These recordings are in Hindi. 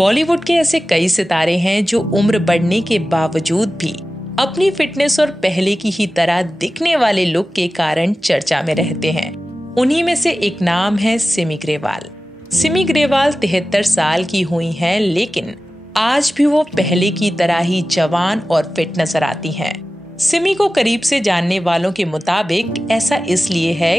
बॉलीवुड के ऐसे कई सितारे हैं जो उम्र बढ़ने के बावजूद भी अपनी फिटनेस और पहले की ही तरह दिखने वाले लुक के कारण चर्चा में रहते हैं। उन्हीं में से एक नाम है सिमी ग्रेवाल। सिमी ग्रेवाल तिहत्तर साल की हुई हैं, लेकिन आज भी वो पहले की तरह ही जवान और फिट नज़र आती हैं। सिमी को करीब से जानने वालों के मुताबिक ऐसा इसलिए है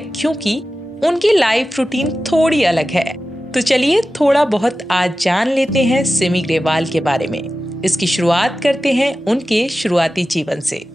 क्योंकि उनकी लाइफ रूटीन थोड़ी अलग है। तो चलिए थोड़ा बहुत आज जान लेते हैं सिमी ग्रेवाल के बारे में। इसकी शुरुआत करते हैं उनके शुरुआती जीवन से।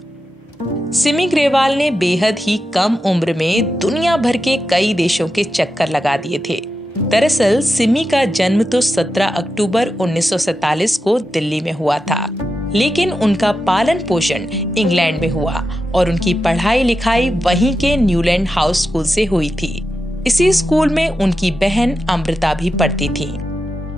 सिमी ग्रेवाल ने बेहद ही कम उम्र में दुनिया भर के कई देशों के चक्कर लगा दिए थे। दरअसल सिमी का जन्म तो 17 अक्टूबर 1947 को दिल्ली में हुआ था। लेकिन उनका पालन पोषण इंग्लैंड में हुआ और उनकी पढ़ाई लिखाई वहीं के न्यूलैंड हाउस स्कूल से हुई थी। इसी स्कूल में उनकी बहन अमृता भी पढ़ती थी।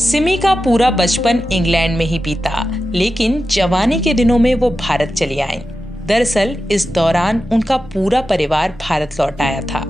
सिमी का पूरा बचपन इंग्लैंड में ही बीता, लेकिन जवानी के दिनों में वो भारत चली आई। दरअसल, इस दौरान उनका पूरा परिवार भारत लौट आया था।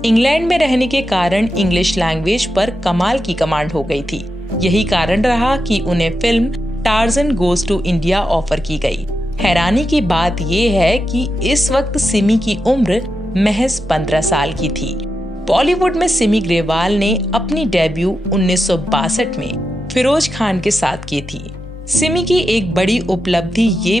इंग्लैंड में रहने के कारण इंग्लिश लैंग्वेज पर कमाल की कमांड हो गई थी। यही कारण रहा कि उन्हें film Tarzan goes to India offer की गई। हैरानी की बात यह है कि इस वक्त सिमी की उम्र महज पंद्रह साल की थी। बॉलीवुड में सिमी ग्रेवाल ने अपनी डेब्यू उन्नीस सौ बासठ में फिरोज खान के साथ की थी। सिमी की एक बड़ी उपलब्धि ये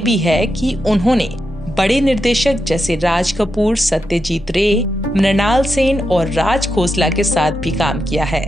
भी है कि उन्होंने बड़े निर्देशक जैसे राज कपूर, सत्यजीत रे, मृणाल सेन और राज खोसला के साथ भी काम किया है।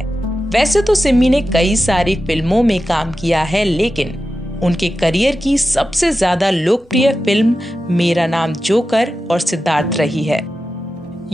वैसे तो सिमी ने कई सारी फ़िल्मों में काम किया है, लेकिन उनके करियर की सबसे ज़्यादा लोकप्रिय फ़िल्म मेरा नाम जोकर और सिद्धार्थ रही है।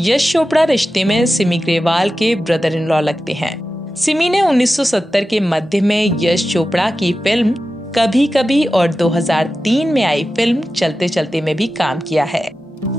यश चोपड़ा रिश्ते में सिमी ग्रेवाल के ब्रदर इन लॉ लगते हैं। सिमी ने 1970 के मध्य में यश चोपड़ा की फ़िल्म कभी कभी और 2003 में आई फ़िल्म चलते चलते में भी काम किया है।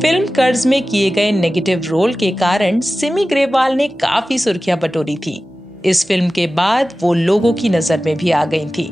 फ़िल्म कर्ज में किए गए नेगेटिव रोल के कारण सिमी ग्रेवाल ने काफ़ी सुर्खियाँ बटोरी थी। इस फ़िल्म के बाद वो लोगों की नज़र में भी आ गई थी।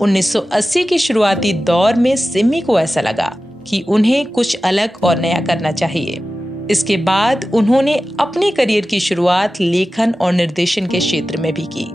1980 के शुरुआती दौर में सिमी को ऐसा लगा कि उन्हें कुछ अलग और नया करना चाहिए। इसके बाद उन्होंने अपने करियर की शुरुआत लेखन और निर्देशन के क्षेत्र में भी की।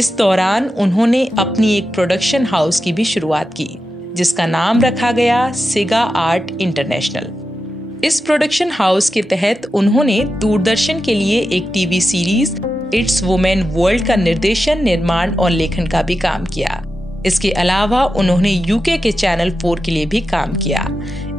इस दौरान उन्होंने अपनी एक प्रोडक्शन हाउस की भी शुरुआत की, जिसका नाम रखा गया सिगा आर्ट इंटरनेशनल। इस प्रोडक्शन हाउस के तहत उन्होंने दूरदर्शन के लिए एक TV series it's women world का निर्देशन, निर्माण और लेखन का भी काम किया। इसके अलावा उन्होंने यूके के चैनल फोर के लिए भी काम किया।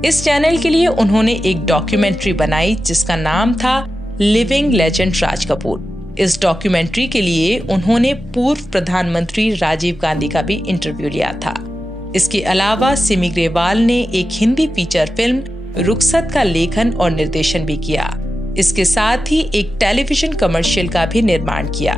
इस चैनल के लिए उन्होंने एक डॉक्यूमेंट्री बनाई जिसका नाम था लिविंग लेजेंड राज कपूर। इस डॉक्यूमेंट्री के लिए उन्होंने पूर्व प्रधानमंत्री राजीव गांधी का भी इंटरव्यू लिया था। इसके अलावा सिमी ग्रेवाल ने एक हिंदी फीचर फ़िल्म रुखसत का लेखन और निर्देशन भी किया। इसके साथ ही एक टेलीविज़न कमर्शियल का भी निर्माण किया।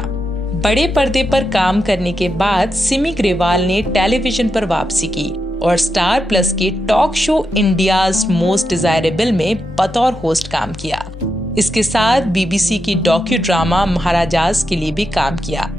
बड़े पर्दे पर काम करने के बाद सिमी ग्रेवाल ने टेलीविज़न पर वापसी की। और स्टार प्लस के talk show India most desirable में बतौर होस्ट काम किया। इसके साथ बीबीसी की डॉक्यू ड्रामा महाराजाज के लिए भी काम किया।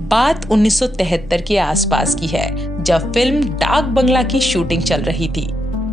बात 1973 के आसपास की है, जब फ़िल्म डाक बंगला की शूटिंग चल रही थी।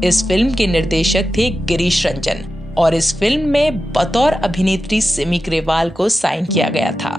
इस फ़िल्म के निर्देशक थे गिरीश रंजन और इस फ़िल्म में बतौर अभिनेत्री सिमी ग्रेवाल को साइन किया गया था।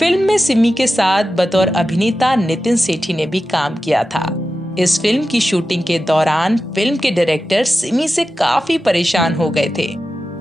फ़िल्म में सिमी के साथ बतौर अभिनेता नितिन सेठी ने भी काम किया था। इस फ़िल्म की शूटिंग के दौरान फ़िल्म के डायरेक्टर सिमी से काफ़ी परेशान हो गए थे।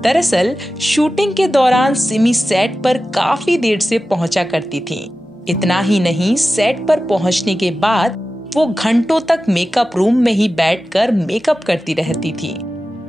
दरअसल, शूटिंग के दौरान सिमी सेट पर काफ़ी देर से पहुँचा करती थी। इतना ही नहीं, सेट पर पहुँचने के बाद वो घंटों तक मेकअप रूम में ही बैठकर मेकअप करती रहती थी।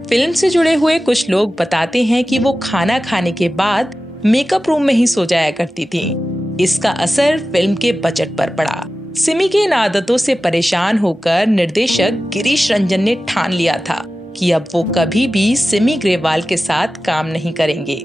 फ़िल्म से जुड़े हुए कुछ लोग बताते हैं कि वो खाना खाने के बाद मेकअप रूम में ही सो जाया करती थी। इसका असर फ़िल्म के बजट पर पड़ा। सिमी की इन आदतों से परेशान होकर निर्देशक गिरीश रंजन ने ठान लिया था कि अब वो कभी भी सिमी ग्रेवाल के साथ काम नहीं करेंगे।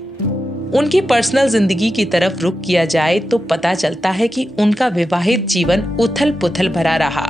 उनकी पर्सनल ज़िंदगी की तरफ़ रुख किया जाए तो पता चलता है कि उनका विवाहित जीवन उथल पुथल भरा रहा।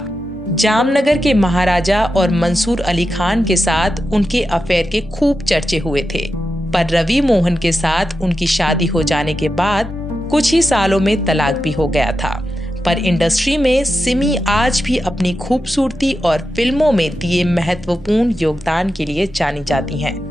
जामनगर के महाराजा और मंसूर अली खान के साथ उनके अफेयर के खूब चर्चे हुए थे, पर रवि मोहन के साथ उनकी शादी हो जाने के बाद कुछ ही सालों में तलाक भी हो गया था। पर इंडस्ट्री में सिमी आज भी अपनी खूबसूरती और फ़िल्मों में दिए महत्वपूर्ण योगदान के लिए जानी जाती हैं।